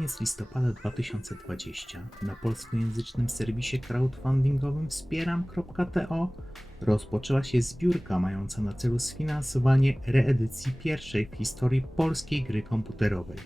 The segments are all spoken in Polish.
Koniec listopada 2020 na polskojęzycznym serwisie crowdfundingowym wspieram.to rozpoczęła się zbiórka mająca na celu sfinansowanie reedycji pierwszej w historii polskiej gry komputerowej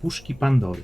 Puszki Pandory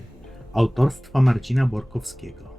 autorstwa Marcina Borkowskiego.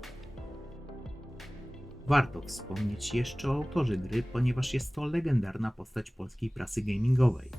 Warto wspomnieć jeszcze o autorze gry, ponieważ jest to legendarna postać polskiej prasy gamingowej.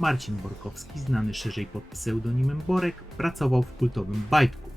Marcin Borkowski, znany szerzej pod pseudonimem Borek, pracował w kultowym Bajtku.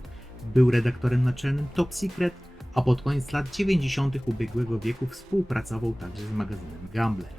Był redaktorem naczelnym Top Secret, a pod koniec lat 90. ubiegłego wieku współpracował także z magazynem Gambler.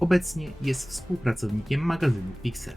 Obecnie jest współpracownikiem magazynu Pixel.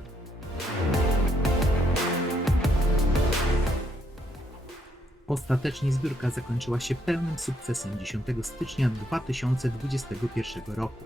Ostatecznie zbiórka zakończyła się pełnym sukcesem 10 stycznia 2021 roku.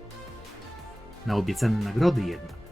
Na obiecane nagrody jednak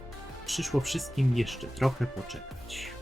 przyszło wszystkim jeszcze trochę poczekać.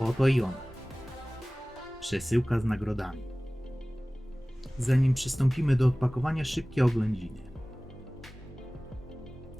Oto i ona. Przesyłka z nagrodami. Zanim przystąpimy do odpakowania, szybkie oględziny.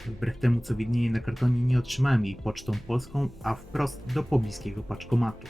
Wbrew temu, co widnieje na kartonie, nie otrzymałem jej pocztą polską, a wprost do pobliskiego paczkomatu.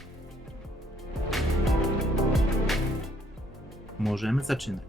Możemy zaczynać.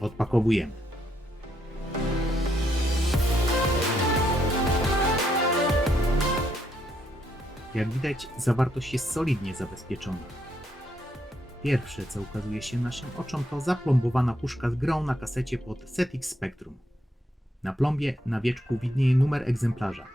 Odpakowujemy. Jak widać, zawartość jest solidnie zabezpieczona. Pierwsze, co ukazuje się naszym oczom, to zaplombowana puszka z grą na kasecie pod ZX Spectrum. Na plombie na wieczku widnieje numer egzemplarza.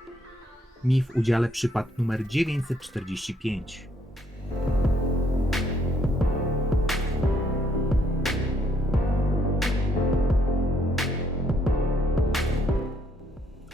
Mi w udziale przypadł numer 945.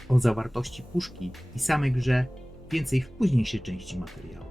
O zawartości puszki i samej grze więcej w późniejszej części materiału.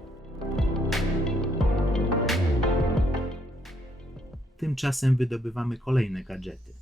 Tymczasem wydobywamy kolejne gadżety.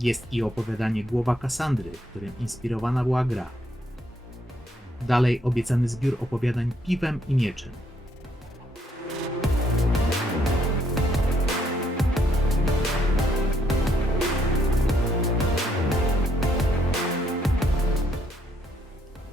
Jest i opowiadanie Głowa Kasandry, którym inspirowana była gra. Dalej obiecany zbiór opowiadań Piwem i Mieczem.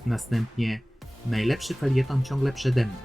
Następnie najlepszy felieton ciągle przede mną.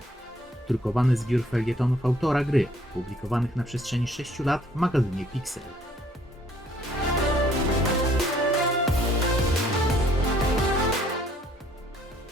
Drukowany zbiór felietonów autora gry, publikowanych na przestrzeni 6 lat w magazynie Pixel.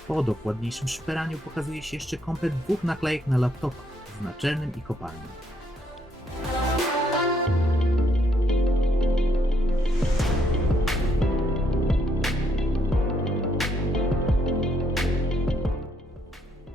Po dokładniejszym szperaniu pokazuje się jeszcze komplet dwóch naklejek na laptopa z naczelnym i kopalnym.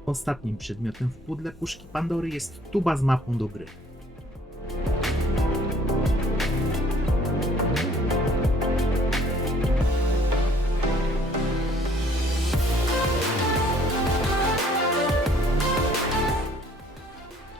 Ostatnim przedmiotem w pudle puszki Pandory jest tuba z mapą do gry.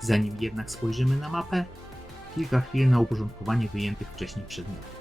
Zanim jednak spojrzymy na mapę, kilka chwil na uporządkowanie wyjętych wcześniej przedmiotów.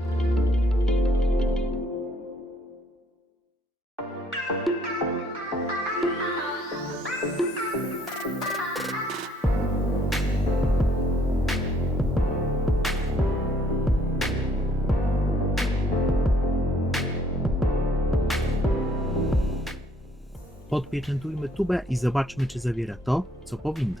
Podpieczętujmy tubę i zobaczmy, czy zawiera to, co powinna.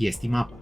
Jest i mapa.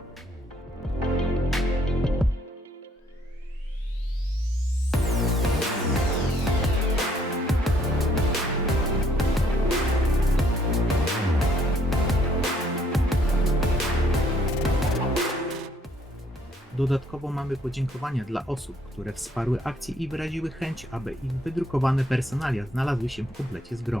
Dodatkowo mamy podziękowania dla osób, które wsparły akcję i wyraziły chęć, aby ich wydrukowane personalia znalazły się w komplecie z grą.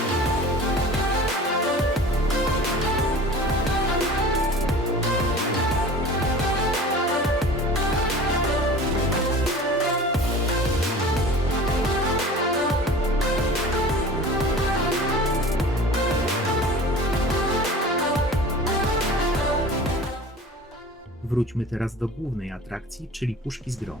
Wróćmy teraz do głównej atrakcji, czyli puszki z grą.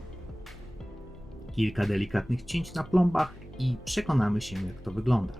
Kilka delikatnych cięć na plombach i przekonamy się, jak to wygląda.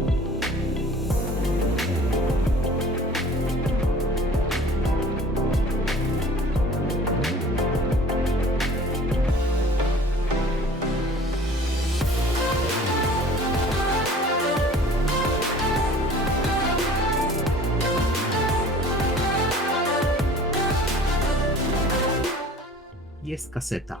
Jest kaseta.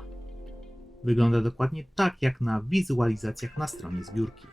Wygląda dokładnie tak jak na wizualizacjach na stronie zbiórki.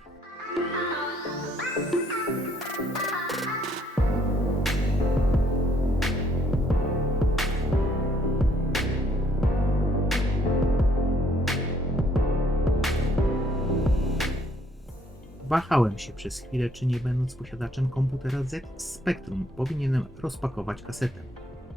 Wahałem się przez chwilę, czy nie będąc posiadaczem komputera Z Spectrum powinienem rozpakować kasetę.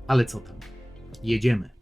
Ale co tam? Jedziemy.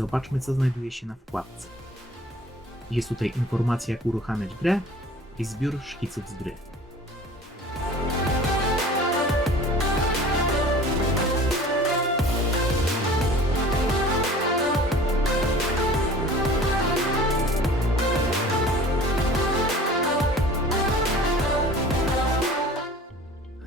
Zobaczmy, co znajduje się na wkładce. Jest tutaj informacja, jak uruchamiać grę i zbiór szkiców z gry.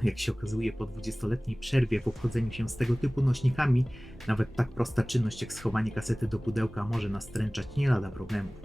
Jak się okazuje, po 20-letniej przerwie w obchodzeniu się z tego typu nośnikami, nawet tak prosta czynność jak schowanie kasety do pudełka może nastręczać nie lada problemów.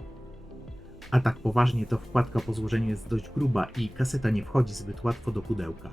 A tak poważnie, to wkładka po złożeniu jest dość gruba i kaseta nie wchodzi zbyt łatwo do pudełka.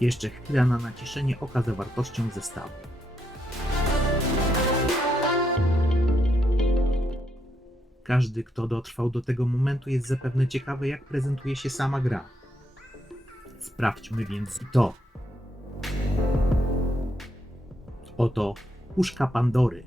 Jeszcze chwila na naciszenie oka zawartością zestawu. Każdy, kto dotrwał do tego momentu, jest zapewne ciekawy, jak prezentuje się sama gra. Sprawdźmy więc i to. Oto Puszka Pandory,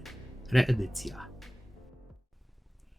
reedycja.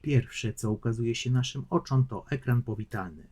Pierwsze, co ukazuje się naszym oczom, to ekran powitalny.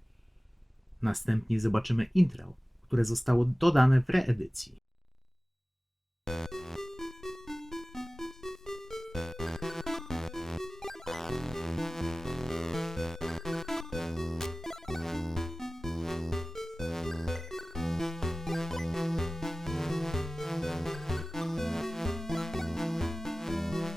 Następnie zobaczymy intro, które zostało dodane w reedycji.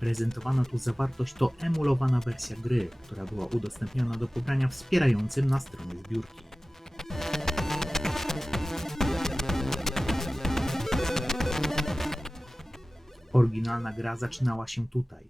Prezentowana tu zawartość to emulowana wersja gry, która była udostępniona do pobrania wspierającym na stronie zbiórki. Oryginalna gra zaczynała się tutaj.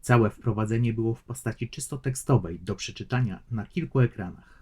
Całe wprowadzenie było w postaci czysto tekstowej do przeczytania na kilku ekranach.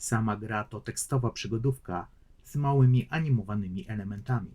Sama gra to tekstowa przygodówka z małymi animowanymi elementami.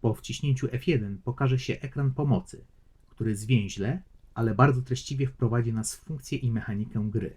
Po wciśnięciu F1 pokaże się ekran pomocy, który zwięźle, ale bardzo treściwie wprowadzi nas w funkcję i mechanikę gry.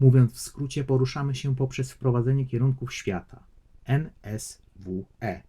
Mówiąc w skrócie, poruszamy się poprzez wprowadzenie kierunków świata N, S, W, E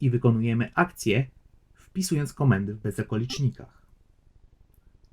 i wykonujemy akcje wpisując komendy w bezokolicznikach.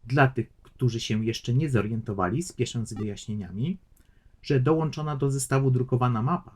Dla tych, którzy się jeszcze nie zorientowali, spieszę z wyjaśnieniami, że dołączona do zestawu drukowana mapa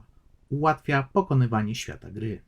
ułatwia pokonywanie świata gry.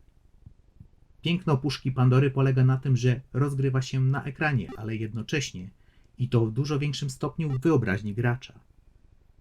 Piękno puszki Pandory polega na tym, że rozgrywa się na ekranie, ale jednocześnie i to w dużo większym stopniu w wyobraźni gracza.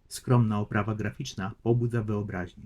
Skromna oprawa graficzna pobudza wyobraźnię.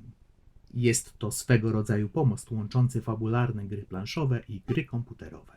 Jest to swego rodzaju pomost łączący fabularne gry planszowe i gry komputerowe.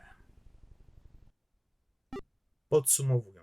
Podsumowując,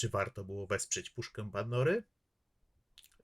czy warto było wesprzeć puszkę Pandory?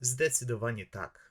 Zdecydowanie tak.